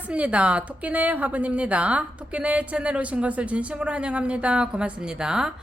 반갑습니다. 토끼네 화분입니다. 토끼네 채널에 오신 것을 진심으로 환영합니다. 고맙습니다.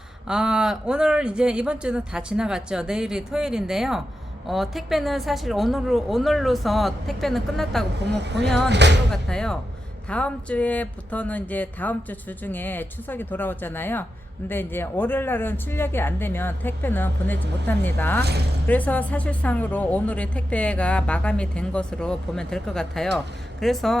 아, 오늘 이제 이번 주는 다 지나갔죠. 내일이 토요일인데요. 어, 택배는 사실 오늘로, 오늘로서 택배는 끝났다고 보면, 보면 될것 같아요. 다음 주에부터는 이제 다음 주 주중에 추석이 돌아오잖아요. 근데 이제 월요일 날은 출력이 안 되면 택배는 보내지 못합니다. 그래서 사실상으로 오늘의 택배가 마감이 된 것으로 보면 될 것 같아요. 그래서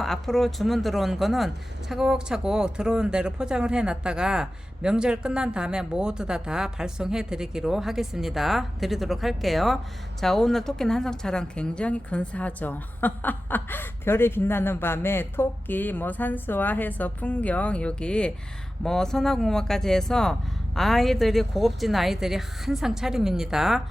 앞으로 주문 들어온 거는 차곡차곡 들어온 대로 포장을 해 놨다가 명절 끝난 다음에 모두 다 다 발송해 드리기로 하겠습니다. 드리도록 할게요. 자, 오늘 토끼는 한상차랑 굉장히 근사하죠. 별이 빛나는 밤에 토끼, 뭐 산수화 해서 풍경, 여기 뭐 선화공원까지 해서 아이들이 고급진 아이들이 한상 차림입니다.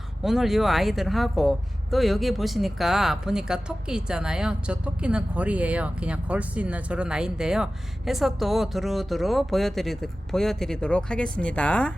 오늘 이 아이들하고 또 여기 보시니까 보니까 토끼 있잖아요. 저 토끼는 거리예요. 그냥 걸 수 있는 저런 아이인데요. 해서 또 두루두루 보여드리, 보여드리도록 하겠습니다.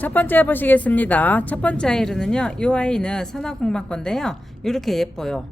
첫 번째 보시겠습니다. 첫 번째 아이는요. 이 아이는 선화공방 건데요. 이렇게 예뻐요.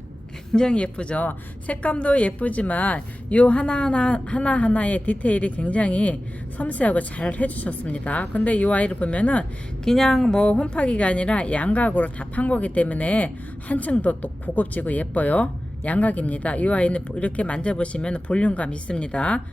굉장히 예쁘죠. 색감도 예쁘지만 이 하나하나 하나하나의 디테일이 굉장히 섬세하고 잘 해주셨습니다. 근데 이 아이를 보면은 그냥 뭐 홈파기가 아니라 양각으로 다 판 거기 때문에 한층 더 또 고급지고 예뻐요. 양각입니다. 이 아이는 이렇게 만져보시면 볼륨감 있습니다.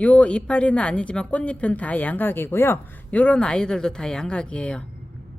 요 이파리는 아니지만 꽃잎은 다 양각이고요. 요런 아이들도 다 양각이에요.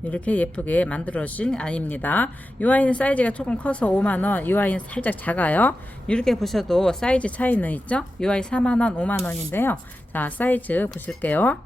이렇게 예쁘게 만들어진 아이입니다. 이 아이는 사이즈가 조금 커서 5만원, 이 아이는 살짝 작아요. 이렇게 보셔도 사이즈 차이는 있죠? 이 아이 4만원, 5만원인데요. 자, 사이즈 보실게요.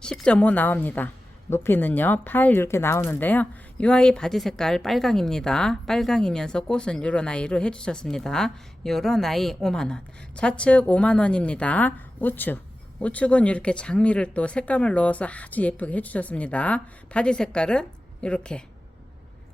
10.5 나옵니다. 높이는요, 8 이렇게 나오는데요. 이 아이 바지 색깔 빨강입니다. 빨강이면서 꽃은 이런 아이로 해주셨습니다. 이런 아이 5만원. 좌측 5만원입니다. 우측. 우측은 이렇게 장미를 또 색감을 넣어서 아주 예쁘게 해주셨습니다. 바지 색깔은 이렇게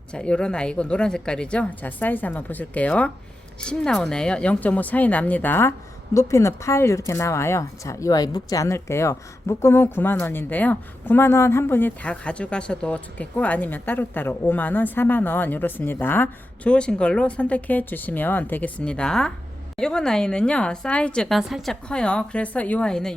자 요런 아이고 노란 색깔이죠. 자 사이즈 한번 보실게요. 10 나오네요. 0.5 차이 납니다. 높이는 8 이렇게 나와요. 자, 이 아이 묶지 않을게요. 묶으면 9만원인데요. 9만원 한 분이 다 가져가셔도 좋겠고 아니면 따로따로 5만원, 4만원 이렇습니다. 좋으신 걸로 선택해 주시면 되겠습니다. 이번 아이는요 사이즈가 살짝 커요. 그래서 이 아이는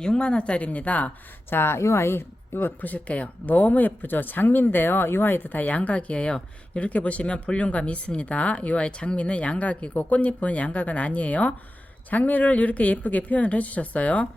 6만원짜리입니다. 자이 아이 이거 보실게요. 너무 예쁘죠? 장미인데요. 이 아이도 다 양각이에요. 이렇게 보시면 볼륨감이 있습니다. 이 아이 장미는 양각이고 꽃잎은 양각은 아니에요. 장미를 이렇게 예쁘게 표현을 해주셨어요.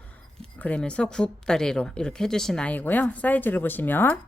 그러면서 굽다리로 이렇게 해주신 아이고요. 사이즈를 보시면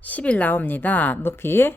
11 나옵니다. 높이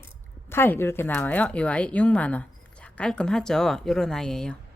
8 이렇게 나와요. 이 아이 6만원. 자 깔끔하죠? 이런 아이예요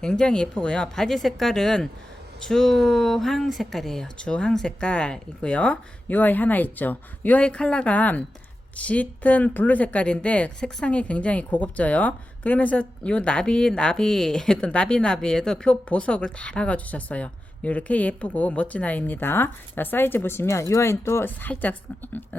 굉장히 예쁘고요. 바지 색깔은 주황 색깔이에요. 주황 색깔이고요. 요 아이 하나 있죠. 요 아이 컬러가 짙은 블루 색깔인데 색상이 굉장히 고급져요. 그러면서 요 나비 나비 나비 나비에도 표 보석을 다 박아 주셨어요. 이렇게 예쁘고 멋진 아이입니다. 자, 사이즈 보시면 이 아이는 또 살짝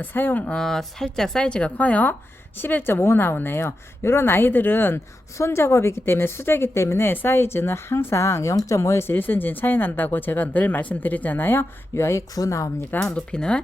사용 어, 살짝 사이즈가 커요. 11.5 나오네요. 이런 아이들은 손 작업이기 때문에 수제기 때문에 사이즈는 항상 0.5에서 1cm 차이 난다고 제가 늘 말씀드리잖아요. 이 아이 9 나옵니다. 높이는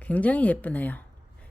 굉장히 예쁘네요.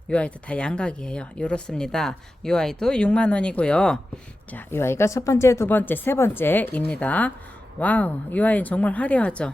이 아이도 다 양각이에요. 이렇습니다. 이 아이도 6만 원이고요. 자, 이 아이가 첫 번째, 두 번째, 세 번째입니다. 와우, 이 아이는 정말 화려하죠.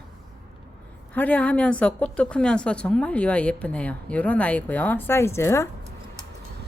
화려하면서 꽃도 크면서 정말 이 아이 예쁘네요. 이런 아이고요. 사이즈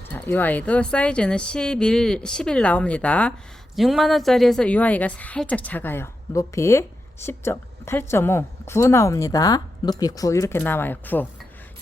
자, 이 아이도 사이즈는 11, 11 나옵니다. 6만원짜리에서 이 아이가 살짝 작아요. 높이 10.8.5, 9 나옵니다. 높이 9, 이렇게 나와요. 9.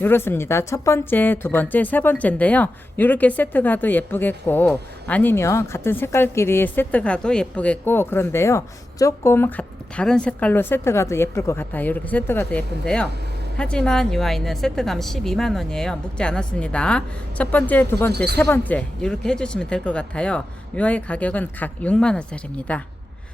이렇습니다. 첫 번째, 두 번째, 세 번째인데요. 이렇게 세트 가도 예쁘겠고, 아니면 같은 색깔끼리 세트 가도 예쁘겠고, 그런데요. 조금 가, 다른 색깔로 세트 가도 예쁠 것 같아요. 이렇게 세트 가도 예쁜데요. 하지만 이 아이는 세트감 12만원이에요. 묶지 않았습니다. 첫 번째, 두 번째, 세 번째 이렇게 해주시면 될 것 같아요. 이 아이 가격은 각 6만원짜리입니다.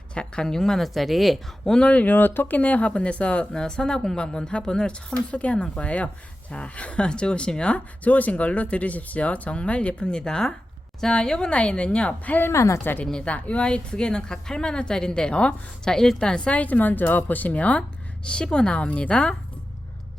자, 각 6만원짜리. 오늘 요 토끼네 화분에서 어, 선화공방본 화분을 처음 소개하는 거예요. 자, 좋으시면 좋으신 걸로 들으십시오. 정말 예쁩니다. 자, 요번 아이는요, 8만원짜리입니다. 이 아이 두 개는 각 8만원짜리인데요. 자, 일단 사이즈 먼저 보시면 15 나옵니다.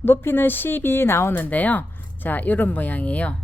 높이는 10이 나오는데요. 자, 이런 모양이에요.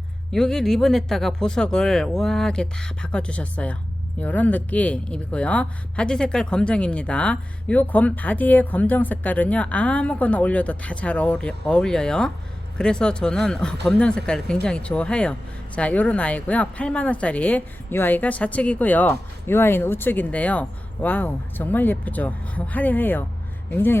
여기 리본에다가 보석을 우아하게 다 바꿔주셨어요. 이런 느낌이고요. 바지 색깔 검정입니다. 요 검, 바디의 검정 색깔은요, 아무거나 올려도 다 잘 어울려, 어울려요. 그래서 저는 검정 색깔을 굉장히 좋아해요. 자, 요런 아이고요. 8만원짜리. 이 아이가 좌측이고요. 이 아이는 우측인데요. 와우, 정말 예쁘죠? 화려해요. 굉장히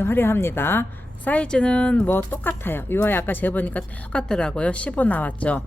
화려합니다. 사이즈는 뭐 똑같아요. 이 아이 아까 재보니까 똑같더라고요. 15 나왔죠.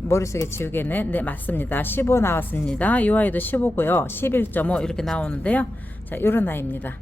머릿속에 지우개네. 네, 맞습니다. 15 나왔습니다. 이 아이도 15고요. 11.5 이렇게 나오는데요. 자, 요런 아이입니다.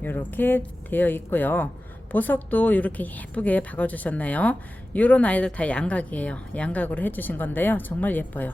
이렇게 되어 있고요. 보석도 이렇게 예쁘게 박아주셨네요. 이런 아이들 다 양각이에요. 양각으로 해주신 건데요. 정말 예뻐요.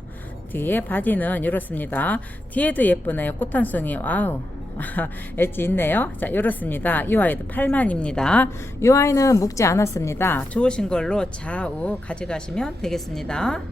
뒤에 바디는 이렇습니다. 뒤에도 예쁘네요. 꽃한 송이. 와우. 엣지 있네요. 자, 이렇습니다. 이 아이도 8만입니다. 이 아이는 묶지 않았습니다. 좋으신 걸로 좌우 가져가시면 되겠습니다.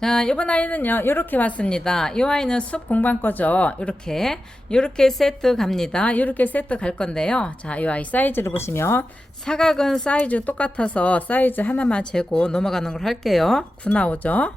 자, 이번 아이는요, 이렇게 왔습니다. 이 아이는 숲 공방 거죠. 이렇게, 이렇게 세트 갑니다. 이렇게 세트 갈 건데요. 자, 이 아이 사이즈를 보시면, 사각은 사이즈 똑같아서 사이즈 하나만 재고 넘어가는 걸 할게요. 9 나오죠?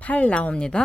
8 나옵니다.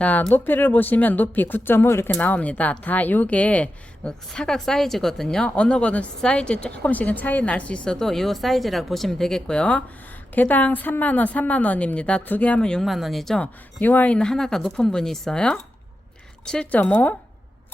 자, 높이를 보시면 높이 9.5 이렇게 나옵니다. 다 요게 사각 사이즈거든요. 어느 거는 사이즈 조금씩은 차이 날 수 있어도 요 사이즈라고 보시면 되겠고요. 개당 3만원, 3만원입니다. 두 개 하면 6만원이죠. 요 아이는 하나가 높은 분이 있어요. 7.5,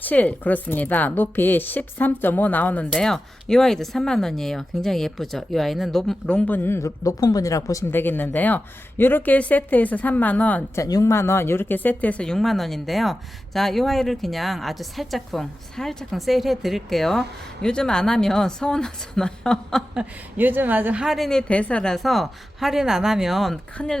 7 그렇습니다. 높이 13.5 나오는데요. 이 아이도 3만 원이에요. 굉장히 예쁘죠. 이 아이는 높, 롱분 높은 분이라고 보시면 되겠는데요. 이렇게 세트에서 3만 원, 자 6만 원 이렇게 세트에서 6만 원인데요. 자, 이 아이를 그냥 아주 살짝쿵 살짝쿵 세일해 드릴게요. 요즘 안 하면 서운하잖아요. 요즘 아주 할인이 대서라서 할인 안 하면 큰일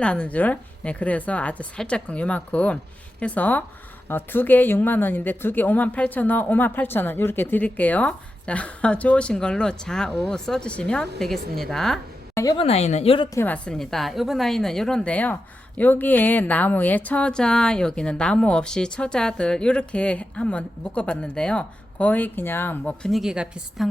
나는 줄. 네, 그래서 아주 살짝쿵 요만큼 해서 어, 두개 6만 원인데 두 개 5만 8천 원, 5만 8천 원 이렇게 드릴게요. 자, 좋으신 걸로 좌우 써주시면 되겠습니다. 요번 아이는 이렇게 왔습니다. 요번 아이는 요런데요. 여기에 나무에 처자, 여기는 나무 없이 처자들 이렇게 한번 묶어봤는데요. 거의 그냥 뭐 분위기가 비슷한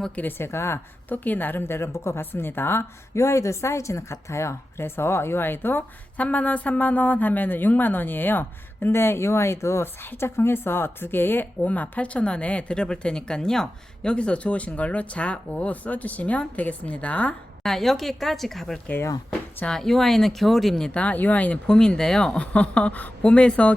것끼리 제가 토끼 나름대로 묶어봤습니다. 이 아이도 사이즈는 같아요. 그래서 이 아이도 3만원, 3만원 하면은 6만원이에요. 근데 이 아이도 살짝 흥해서 두 개에 5만 8천원에 드려볼 테니까요. 여기서 좋으신 걸로 좌우 써주시면 되겠습니다. 자, 여기까지 가볼게요. 자, 이 아이는 겨울입니다. 이 아이는 봄인데요. 봄에서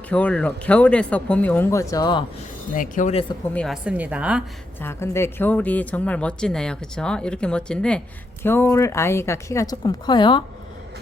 겨울로, 겨울에서 봄이 온 거죠. 네, 겨울에서 봄이 왔습니다. 자, 근데 겨울이 정말 멋지네요. 그쵸? 이렇게 멋진데, 겨울 아이가 키가 조금 커요.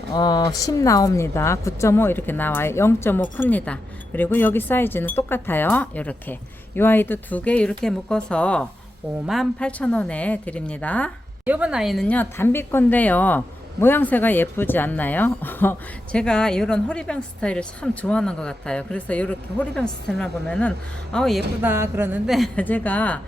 어, 10 나옵니다. 9.5 이렇게 나와요. 0.5 큽니다. 그리고 여기 사이즈는 똑같아요. 이렇게. 이 아이도 두 개 이렇게 묶어서 58,000원에 드립니다. 이번 아이는요, 단비 건데요. 모양새가 예쁘지 않나요? 제가 이런 호리병 스타일을 참 좋아하는 것 같아요. 그래서 이렇게 호리병 스타일만 보면은, 아우, 예쁘다 그러는데, 제가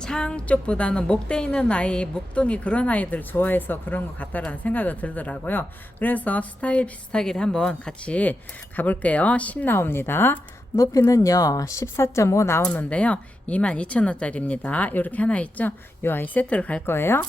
창 쪽보다는 목대 있는 아이, 목동이 그런 아이들 좋아해서 그런 것 같다라는 생각이 들더라고요. 그래서 스타일 비슷하게 한번 같이 가볼게요. 10 나옵니다. 높이는요 14.5 나오는데요 22,000원짜리입니다 이렇게 하나 있죠 이 아이 세트를 갈 거예요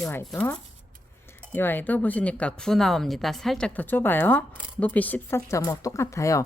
이 아이도. 이 아이도 보시니까 9 나옵니다. 살짝 더 좁아요. 높이 14.5 똑같아요.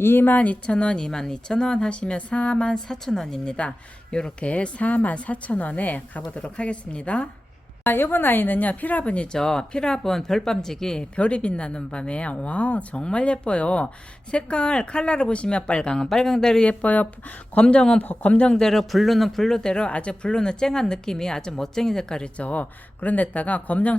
22,000원 22,000원 하시면 44,000원입니다. 이렇게 44,000원에 가보도록 하겠습니다 아, 이번 아이는요, 피라분이죠. 피라분 별밤지기, 별이 빛나는 밤에, 와우, 정말 예뻐요. 색깔, 컬러를 보시면 빨강은 빨강대로 예뻐요. 검정은 버- 검정대로, 블루는 블루대로, 아주 블루는 쨍한 느낌이 아주 멋쟁이 색깔이죠. 그런데다가 검정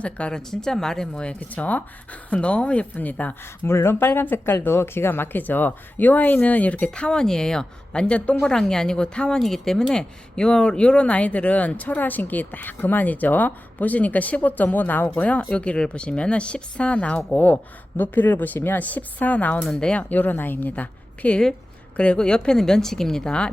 색깔은 진짜 말이 뭐해, 그쵸? 너무 예쁩니다. 물론 빨간 색깔도 기가 막히죠. 이 아이는 이렇게 타원이에요. 완전 동그란 게 아니고 타원이기 때문에 요, 요런 아이들은 철화 신기 딱 그만이죠. 보시니까 15.5 나오고요. 여기를 보시면은 14 나오고 높이를 보시면 14 나오는데요. 요런 아이입니다. 필. 그리고 옆에는 면치기입니다.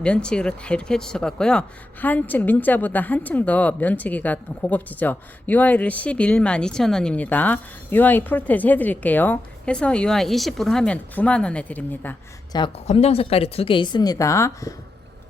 면치기로 다 이렇게 해주셔갖고요. 한층, 민자보다 한층 더 면치기가 고급지죠. 이 아이를 11만 2천원입니다. 이 아이 프로테지 해드릴게요. 해서 이 아이 20% 하면 9만원에 드립니다. 자, 검정 색깔이 두 개 있습니다.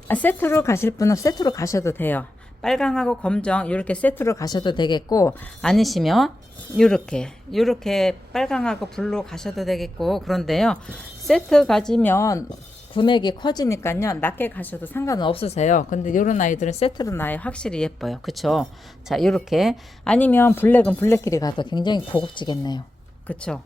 아, 세트로 가실 분은 세트로 가셔도 돼요. 빨강하고 검정 이렇게 세트로 가셔도 되겠고 아니시면 이렇게 이렇게 빨강하고 블루 가셔도 되겠고 그런데요 세트 가지면 구매액이 커지니까요. 낮게 가셔도 상관은 없으세요. 근데 이런 아이들은 세트로 나야 확실히 예뻐요. 그쵸? 자, 이렇게. 아니면 블랙은 블랙끼리 가도 굉장히 고급지겠네요. 그쵸?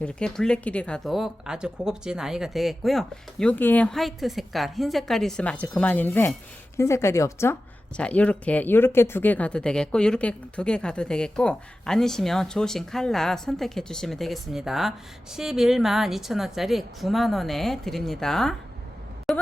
이렇게 블랙끼리 가도 아주 고급진 아이가 되겠고요. 여기에 화이트 색깔, 흰 색깔이 있으면 아주 그만인데 흰 색깔이 없죠? 자, 요렇게 요렇게 두 개 가도 되겠고 요렇게 두 개 가도 되겠고 아니시면 좋으신 컬러 선택해 주시면 되겠습니다. 11만 2천원짜리 9만원에 드립니다.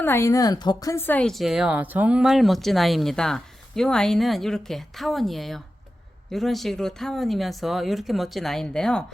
이번 아이는 더 큰 사이즈예요. 정말 멋진 아이입니다. 이 아이는 이렇게 타원이에요. 이런 식으로 타원이면서 이렇게 멋진 아이인데요.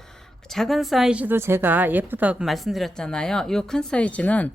작은 사이즈도 제가 예쁘다고 말씀드렸잖아요. 이 큰 사이즈는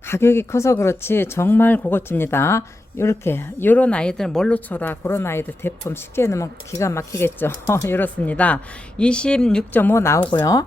가격이 커서 그렇지 정말 고급집니다. 이렇게 이런 아이들 뭘로 쳐라 그런 아이들 대품 쉽게 넣으면 기가 막히겠죠. 이렇습니다. 26.5 나오고요.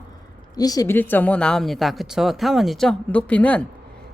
21.5 나옵니다. 그쵸? 타원이죠? 높이는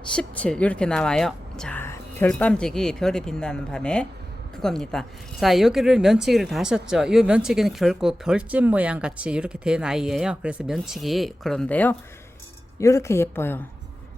17 이렇게 나와요. 자, 별밤지기 별이 빛나는 밤에 그겁니다. 자, 여기를 면치기를 다 하셨죠. 이 면치기는 결국 별집 모양 같이 이렇게 된 아이예요. 그래서 면치기 그런데요. 이렇게 예뻐요.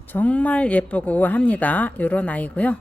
정말 예쁘고 합니다. 이런 아이고요.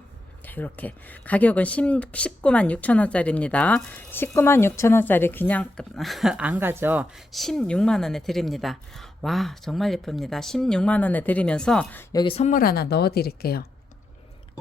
자, 이렇게 가격은 10, 19만 6천 원짜리입니다. 19만 6천 원짜리 그냥 안 가죠. 16만 원에 드립니다. 와 정말 예쁩니다. 16만 원에 드리면서 여기 선물 하나 넣어 드릴게요.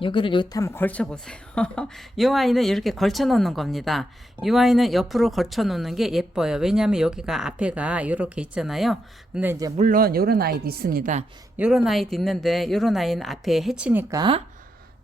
여기를 여기 한번 걸쳐 보세요. 이 아이는 이렇게 걸쳐 놓는 겁니다. 이 아이는 옆으로 걸쳐 놓는 게 예뻐요. 왜냐하면 여기가 앞에가 이렇게 있잖아요. 근데 이제 물론 이런 아이도 있습니다. 이런 아이도 있는데 이런 아이는 앞에 해치니까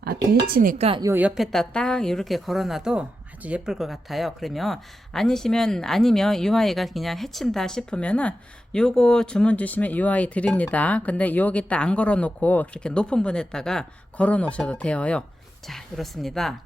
앞에 해치니까 요 옆에다 딱 이렇게 걸어놔도 아주 예쁠 것 같아요. 그러면 아니시면 아니면 이 아이가 그냥 해친다 싶으면은 요거 주문 주시면 이 아이 드립니다. 근데 여기 딱안 걸어 놓고 이렇게 높은 분에다가 걸어 놓으셔도 돼요. 자, 이렇습니다.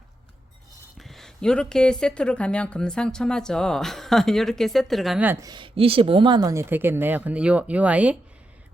요렇게 세트로 가면 금상첨화죠. 요렇게 세트로 가면 25만 원이 되겠네요. 근데 요, 요 아이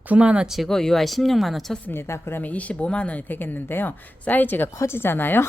9만 원 치고 요 아이 16만 원 쳤습니다. 그러면 25만 원이 되겠는데요. 사이즈가 커지잖아요.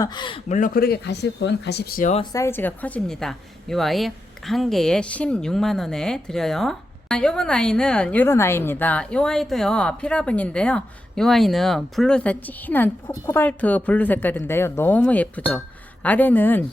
물론 그렇게 가실 분 가십시오. 사이즈가 커집니다. 요 아이 한 개에 16만 원에 드려요. 아, 요번 아이는 요런 아이입니다. 요 아이도요, 피라분인데요. 요 아이는 블루색, 진한 코, 코발트 블루 색깔인데요. 너무 예쁘죠? 아래는,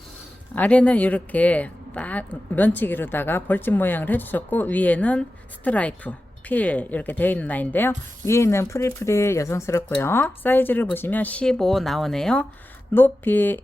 아래는 이렇게 딱 면치기로다가 벌집 모양을 해주셨고, 위에는 스트라이프, 필, 이렇게 되어 있는 아이인데요. 위에는 프릴프릴 여성스럽고요. 사이즈를 보시면 15 나오네요. 높이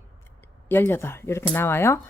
18 이렇게 나와요.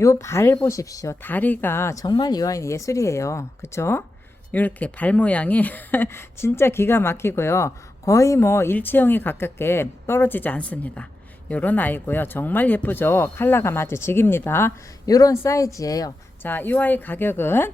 요 발 보십시오. 다리가 정말 이 아이는 예술이에요. 그쵸? 이렇게 발 모양이 진짜 기가 막히고요. 거의 뭐 일체형에 가깝게 떨어지지 않습니다. 요런 아이고요. 정말 예쁘죠? 컬러가 마주 직입니다. 요런 사이즈예요. 자, 이 아이 가격은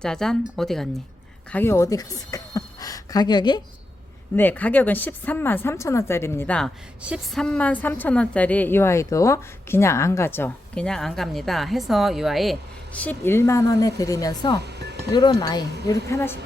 짜잔 어디 갔니? 가격 어디 갔을까? 가격이 네, 가격은 13만 3천 원짜리입니다. 13만 3천 원짜리 이 아이도 그냥 안 가죠. 그냥 안 갑니다. 해서 이 아이 11만 원에 드리면서 요런 아이 이렇게 하나씩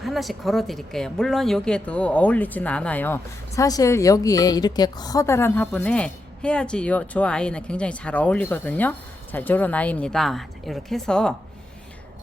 하나씩 걸어 드릴게요. 물론 여기에도 어울리지는 않아요. 사실 여기에 이렇게 커다란 화분에 해야지 요, 저 아이는 굉장히 잘 어울리거든요. 자, 저런 아이입니다. 자, 이렇게 해서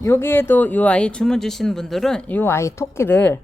여기에도 요 아이 주문 주신 분들은 요 아이 토끼를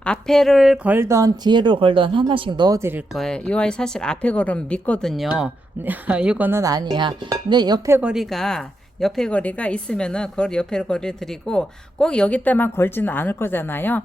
앞에를 걸던 뒤에를 걸던 하나씩 넣어 드릴 거예요. 이 아이 사실 앞에 걸으면 믿거든요. 이거는 아니야. 근데 옆에 거리가 옆에 거리가 있으면은 그걸 옆에 거리 드리고 꼭 여기다만 걸지는 않을 거잖아요.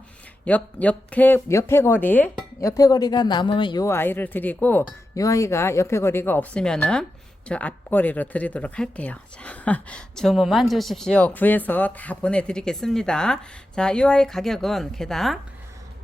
옆 옆에 옆에 거리 옆에 거리가 남으면 이 아이를 드리고 이 아이가 옆에 거리가 없으면은 저 앞거리로 드리도록 할게요. 자, 주문만 주십시오. 구해서 다 보내드리겠습니다. 자, 이 아이 가격은 개당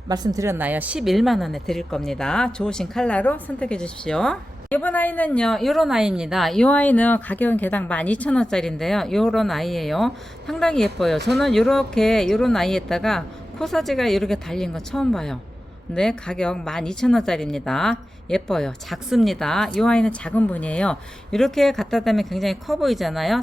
말씀드렸나요? 11만 원에 드릴 겁니다. 좋으신 컬러로 선택해 주십시오. 이번 아이는요, 요런 아이입니다. 이 아이는 가격은 개당 12,000원짜리인데요. 요런 아이예요. 상당히 예뻐요. 저는 요렇게, 요런 아이에다가 코사지가 이렇게 달린 거 처음 봐요. 네, 가격 12,000원짜리입니다. 예뻐요. 작습니다. 이 아이는 작은 분이에요. 이렇게 갖다 대면 굉장히 커 보이잖아요.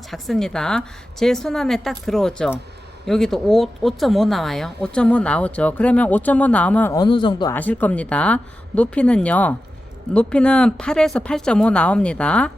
작습니다. 제 손 안에 딱 들어오죠. 여기도 5, 5.5 나와요. 5.5 나오죠. 그러면 5.5 나오면 어느 정도 아실 겁니다. 높이는요. 높이는 8에서 8.5 나옵니다.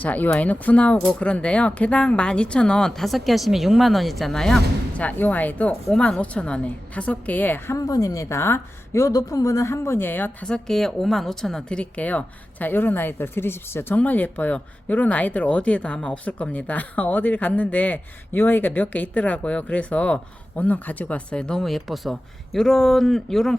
자, 이 아이는 9 나오고 그런데요. 개당 12,000원, 5개 하시면 6만 원이잖아요. 자, 자, 요 아이도 55,000원에 다섯 개에 한 분입니다. 요 높은 분은 한 분이에요. 다섯 개에 55,000원 드릴게요. 자, 요런 아이들 드리십시오. 정말 예뻐요. 요런 아이들 어디에도 아마 없을 겁니다. 어디를 갔는데 요 아이가 몇 개 있더라고요. 그래서 얼른 가지고 왔어요. 너무 예뻐서. 요런 요런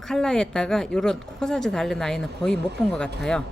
컬러에다가 요런 코사지 달린 아이는 거의 못 본 것 같아요.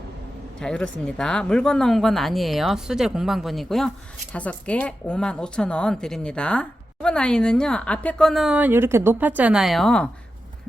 자, 이렇습니다. 물 건너온 건 아니에요. 수제 공방분이고요. 다섯 개 5만 5천 원 드립니다. 이번 아이는요, 앞에 거는 이렇게 높았잖아요.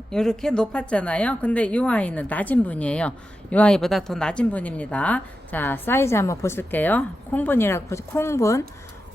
이렇게 높았잖아요. 근데 이 아이는 낮은 분이에요. 이 아이보다 더 낮은 분입니다. 자, 사이즈 한번 보실게요. 콩분이라고 콩분.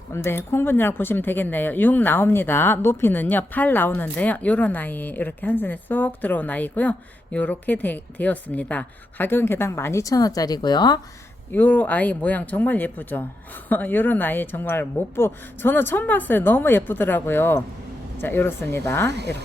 네, 콩분이라고 보시면 되겠네요. 6 나옵니다. 높이는요, 8 나오는데요. 요런 아이, 이렇게 한 손에 쏙 들어온 아이고요. 요렇게 되, 되었습니다. 가격은 개당 12,000원짜리고요. 요 아이 모양 정말 예쁘죠? 요런 아이 정말 못 보, 저는 처음 봤어요. 너무 예쁘더라고요. 자, 요렇습니다. 이렇게.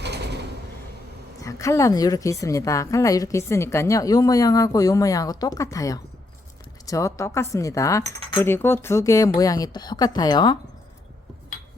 자, 칼라는 이렇게 있습니다. 칼라 이렇게 있으니까요. 요 모양하고 요 모양하고 똑같아요. 그쵸? 똑같습니다. 그리고 두 개의 모양이 똑같아요.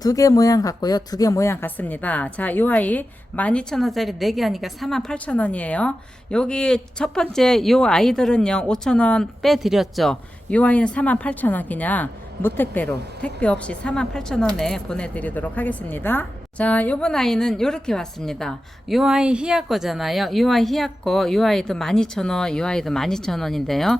두 개 모양 같고요. 두 개 모양 같습니다. 자, 요 아이 12,000원짜리 4개 하니까 48,000원이에요. 여기 첫 번째 요 아이들은요. 5,000원 빼드렸죠. 요 아이는 48,000원 그냥 무택배로 택배 없이 48,000원에 보내드리도록 하겠습니다. 자, 요번 아이는 요렇게 왔습니다. 요 아이 희약 거잖아요. 요 아이 희약 거, 요 아이도 12,000원, 요 아이도 12,000원인데요.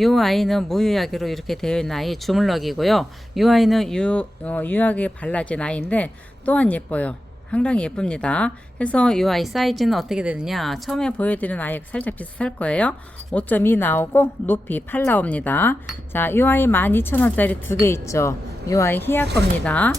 요 아이는 무유약으로 이렇게 되어 있는 아이 주물럭이고요. 요 아이는 유, 어, 유약이 발라진 아이인데 또한 예뻐요. 상당히 예쁩니다. 그래서 이 아이 사이즈는 어떻게 되느냐. 처음에 보여드린 아이 살짝 비슷할 거예요. 5.2 나오고 높이 8 나옵니다. 자, 이 아이 12,000원짜리 두 개 있죠. 이 아이 희약 겁니다.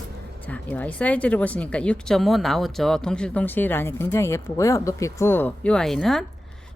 자, 이 아이 사이즈를 보시니까 6.5 나오죠. 동실동실하니 굉장히 예쁘고요. 높이 9. 이 아이는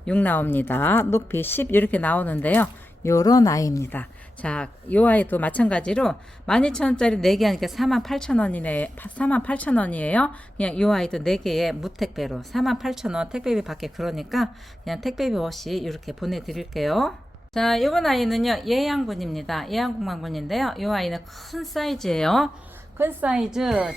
6 나옵니다. 높이 10 이렇게 나오는데요. 요런 아이입니다. 자, 요 아이도 마찬가지로 12,000원짜리 4개 하니까 48,000원이네. 48,000원이에요. 그냥 요 아이도 4개에 무택배로 48,000원 택배비 받게 그러니까 그냥 택배비 없이 이렇게 보내 드릴게요. 자, 요번 아이는요, 예양분입니다. 예양공방분인데요. 요 아이는 큰 사이즈예요. 큰 사이즈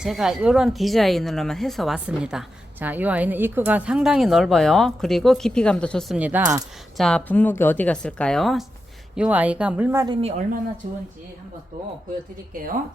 제가 요런 디자인으로만 해서 왔습니다. 자, 이 아이는 이크가 상당히 넓어요. 그리고 깊이감도 좋습니다. 자, 분무기 어디 갔을까요? 이 아이가 물마름이 얼마나 좋은지 한번 또 보여드릴게요.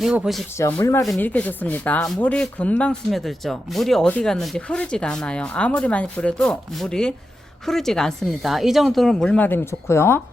이거 보십시오. 물마름이 이렇게 좋습니다. 물이 금방 스며들죠. 물이 어디 갔는지 흐르지가 않아요. 아무리 많이 뿌려도 물이 흐르지가 않습니다. 이 정도로 물마름이 좋고요.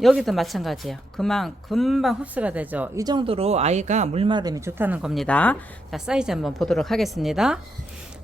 여기도 마찬가지예요. 그만 금방 흡수가 되죠. 이 정도로 아이가 물마름이 좋다는 겁니다. 자, 사이즈 한번 보도록 하겠습니다.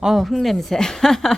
어, 흙냄새.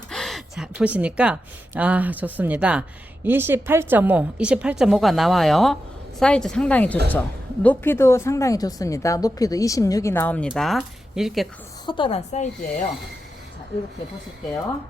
자, 보시니까 아, 좋습니다. 28.5, 28.5가 나와요. 사이즈 상당히 좋죠. 높이도 상당히 좋습니다. 높이도 26이 나옵니다. 이렇게 커다란 사이즈예요. 자, 이렇게 보실게요.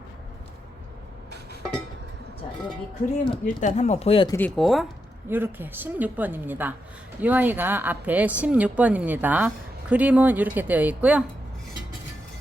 자, 여기 그림 일단 한번 보여드리고 이렇게 16번입니다. 이 아이가 앞에 16번입니다. 그림은 이렇게 되어 있고요.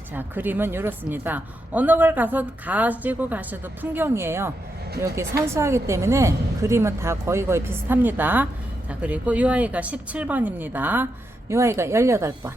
자, 그림은 이렇습니다. 어느 걸 가서 가지고 가셔도 풍경이에요. 여기 산수하기 때문에 그림은 다 거의 거의 비슷합니다. 자, 그리고 이 아이가 17번입니다. 이 아이가 18번.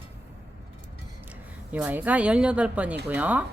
이 아이가 18번이고요.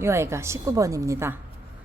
이 아이가 19번입니다.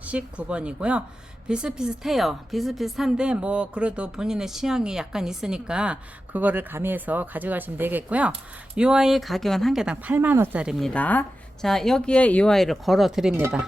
19번이고요. 비슷비슷해요. 비슷비슷한데 뭐 그래도 본인의 취향이 약간 있으니까 그거를 가미해서 가져가시면 되겠고요. 이 아이 가격은 한 개당 8만 원짜리입니다. 자 여기에 이 아이를 걸어 드립니다.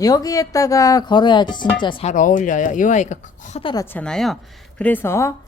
여기에다가 걸어야지 진짜 잘 어울려요. 이 아이가 커다랗잖아요. 그래서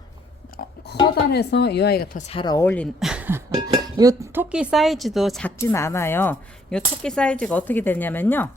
커다래서 이 아이가 더 잘 어울린. 이 토끼 사이즈도 작진 않아요. 이 토끼 사이즈가 어떻게 되냐면요.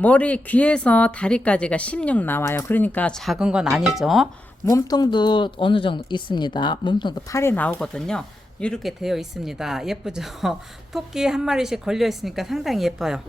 머리 귀에서 다리까지가 16 나와요. 그러니까 작은 건 아니죠. 몸통도 어느 정도 있습니다. 몸통도 8이 나오거든요. 이렇게 되어 있습니다. 예쁘죠? 토끼 한 마리씩 걸려 있으니까 상당히 예뻐요.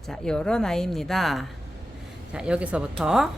자, 요런 아이입니다. 자, 여기서부터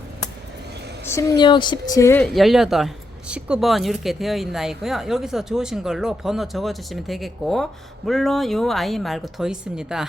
16, 17, 18, 19번 이렇게 되어 있는 아이고요. 여기서 좋으신 걸로 번호 적어 주시면 되겠고 물론 요 아이 말고 더 있습니다.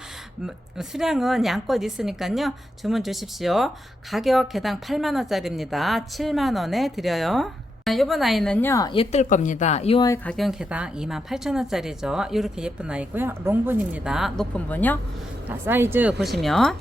수량은 양껏 있으니까요. 주문 주십시오. 가격 개당 8만 원짜리입니다. 7만 원에 드려요. 자, 이번 아이는요, 예뜰 겁니다. 이 아이 가격 개당 28,000원짜리죠. 이렇게 예쁜 아이고요. 롱분입니다. 높은 분요. 자, 사이즈 보시면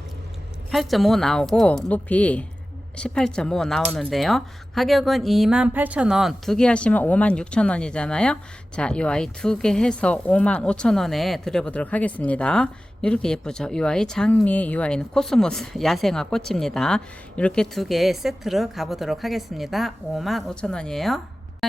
8.5 나오고, 높이 18.5 나오는데요. 가격은 28,000원, 두 개 하시면 56,000원이잖아요. 자, 이 아이 두 개 해서 55,000원에 드려보도록 하겠습니다. 이렇게 예쁘죠? 이 아이 장미, 이 아이는 코스모스 야생화 꽃입니다. 이렇게 두 개 세트로 가보도록 하겠습니다. 55,000원이에요.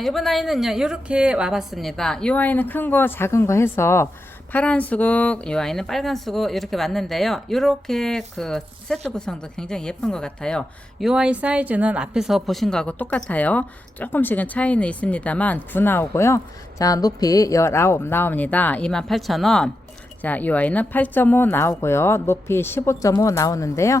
이번 아이는요, 이렇게 와봤습니다. 이 아이는 큰 거, 작은 거 해서 파란 수국, 이 아이는 빨간 수국 이렇게 왔는데요. 이렇게 그 세트 구성도 굉장히 예쁜 것 같아요. 이 아이 사이즈는 앞에서 보신 거하고 똑같아요. 조금씩은 차이는 있습니다만 9 나오고요. 자, 높이 19 나옵니다. 28,000원. 자, 이 아이는 8.5 나오고요. 높이 15.5 나오는데요.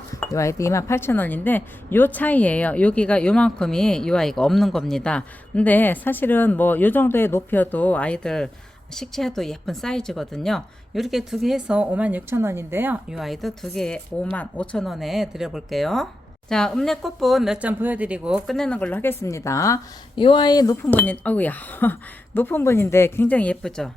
이 아이도 28,000원인데 요 차이예요. 여기가 요만큼이 이 아이가 없는 겁니다. 근데 사실은 뭐 요 정도의 높이여도 아이들 식재도 예쁜 사이즈거든요. 이렇게 두 개 해서 56,000원인데요. 이 아이도 두 개에 55,000원에 드려볼게요. 자, 읍내 꽃분 몇 점 보여드리고 끝내는 걸로 하겠습니다. 이 아이 높은 분인, 어우야, 높은 분인데 굉장히 예쁘죠?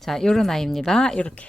자, 요런 아이입니다. 이렇게.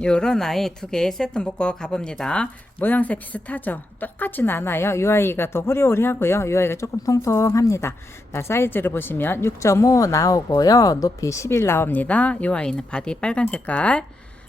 요런 아이 두 개 세트 묶어 가봅니다. 모양새 비슷하죠? 똑같진 않아요. 이 아이가 더 호리호리하고요. 이 아이가 조금 통통합니다. 자, 사이즈를 보시면 6.5 나오고요. 높이 11 나옵니다. 이 아이는 바디 빨간 색깔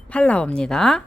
8 나옵니다.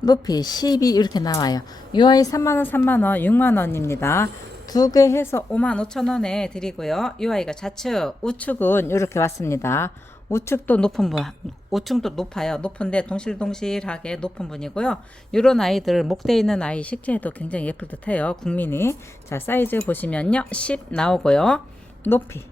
높이 12 이렇게 나와요. 이 아이 3만원, 3만원, 6만원입니다. 두 개 해서 5만 5천원에 드리고요. 이 아이가 좌측, 우측은 이렇게 왔습니다. 우측도 높은 분, 우측도 높아요. 높은데 동실동실하게 높은 분이고요. 이런 아이들 목대 있는 아이 식재도 굉장히 예쁠 듯해요. 국민이 자 사이즈 보시면요, 10 나오고요. 높이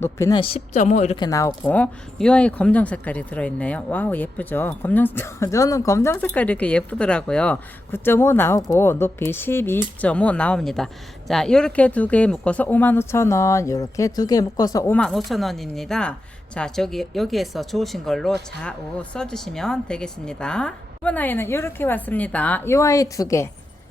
높이는 10.5 이렇게 나오고 이 아이 검정 색깔이 들어있네요. 와우 예쁘죠. 검정 저는 검정 색깔이 이렇게 예쁘더라고요. 9.5 나오고 높이 12.5 나옵니다. 자 이렇게 두 개 묶어서 55,000원 이렇게 두 개 묶어서 55,000원입니다. 자 저기 여기에서 좋으신 걸로 좌우 써주시면 되겠습니다. 이번 아이는 이렇게 왔습니다. 이 아이 두 개.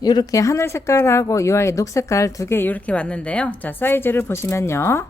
이렇게 하늘 색깔하고 이 아이 녹 색깔 두 개 이렇게 왔는데요. 자 사이즈를 보시면요.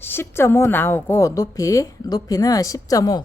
10.5 나오고 높이 높이는 10.5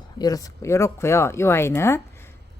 이렇고요. 이 아이는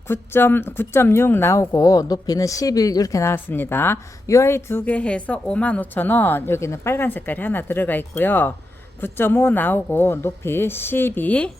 9.9.6 나오고 높이는 11 이렇게 나왔습니다. 이 아이 두 개 해서 55,000원. 여기는 빨간 색깔이 하나 들어가 있고요. 9.5 나오고 높이 12.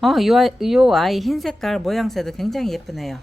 어, 이 아이, 이 아이 흰 색깔 모양새도 굉장히 예쁘네요.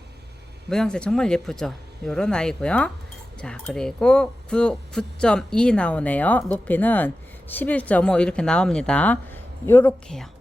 모양새 정말 예쁘죠. 요런 아이고요. 자, 그리고 9, 9.2 나오네요. 높이는 11.5 이렇게 나옵니다. 요렇게요.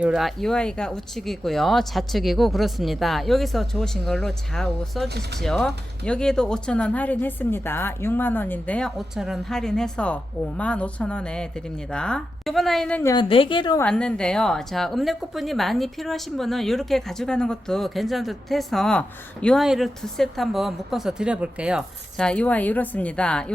아이가 우측이고요. 좌측이고 그렇습니다. 여기서 좋으신 걸로 좌우 써주십시오. 여기에도 5천원 할인했습니다. 6만원인데요. 5천원 할인해서 5만 5천원에 드립니다. 이번 아이는요. 4개로 왔는데요. 자, 읍내꽃분이 많이 필요하신 분은 이렇게 가져가는 것도 괜찮을 듯 해서 이 아이를 두 세트 한번 묶어서 드려볼게요. 자, 이 아이 이렇습니다. 이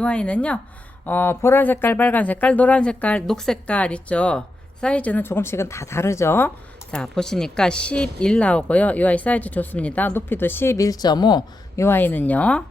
아이는요. 어, 보라 색깔, 빨간 색깔, 노란 색깔, 녹 색깔 있죠. 사이즈는 조금씩은 다 다르죠. 자, 보시니까 11 나오고요. 이 아이 사이즈 좋습니다. 높이도 11.5. 이 아이는요.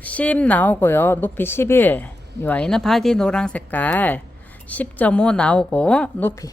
10 나오고요. 높이 11. 이 아이는 바디 노랑 색깔 10.5 나오고 높이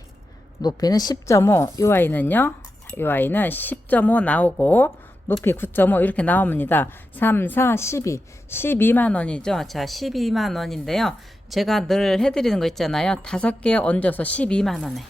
높이는 10.5. 이 아이는요. 이 아이는 10.5 나오고 높이 9.5 이렇게 나옵니다. 3, 4, 12. 12만 원이죠. 자, 12만 원인데요. 제가 늘 해드리는 거 있잖아요. 다섯 개 얹어서 12만 원에.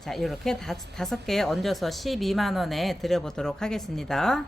자, 이렇게 다, 다섯 개 얹어서 12만 원에 드려보도록 하겠습니다.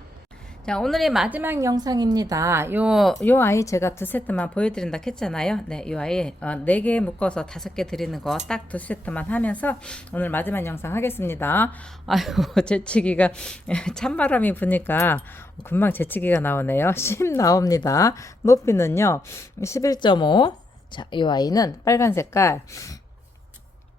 자, 오늘의 마지막 영상입니다. 요, 요 아이 제가 두 세트만 보여드린다 했잖아요. 네, 요 아이, 어, 네 개 묶어서 다섯 개 드리는 거 딱 두 세트만 하면서 오늘 마지막 영상 하겠습니다. 아이고, 재치기가, 찬바람이 부니까 금방 재치기가 나오네요. 10 나옵니다. 높이는요, 11.5. 자, 요 아이는 빨간 색깔.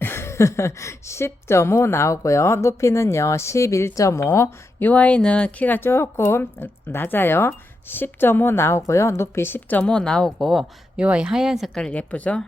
10.5 나오고요. 높이는요, 11.5. 이 아이는 키가 조금 낮아요. 10.5 나오고요. 높이 10.5 나오고, 이 아이 하얀 색깔 예쁘죠?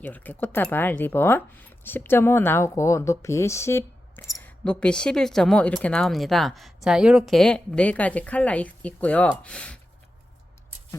이렇게 꽃다발 리본. 10.5 나오고, 높이 10, 높이 11.5 이렇게 나옵니다. 자, 이렇게 네 가지 칼라 있, 있고요.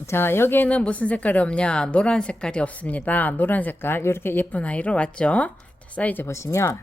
자, 여기에는 무슨 색깔이 없냐? 노란 색깔이 없습니다. 노란 색깔. 이렇게 예쁜 아이로 왔죠? 자, 사이즈 보시면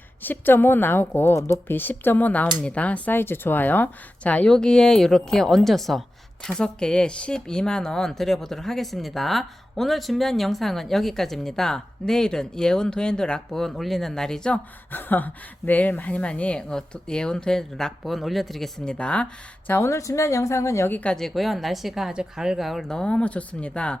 10.5 나오고 높이 10.5 나옵니다. 사이즈 좋아요. 자, 여기에 이렇게 얹어서 다섯 개에 12만원 드려보도록 하겠습니다. 오늘 준비한 영상은 여기까지입니다. 내일은 예운 도엔도 락본 올리는 날이죠. 내일 많이 많이 어, 도- 예운 도엔도 락본 올려드리겠습니다. 자, 오늘 준비한 영상은 여기까지고요. 날씨가 아주 가을 가을 너무 좋습니다.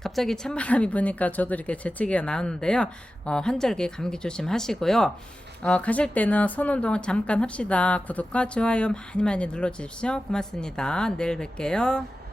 갑자기 찬바람이 부니까 저도 이렇게 재채기가 나오는데요. 어, 환절기 감기 조심하시고요. 어, 가실 때는 손 운동 잠깐 합시다. 구독과 좋아요 많이 많이 눌러주십시오. 고맙습니다. 내일 뵐게요.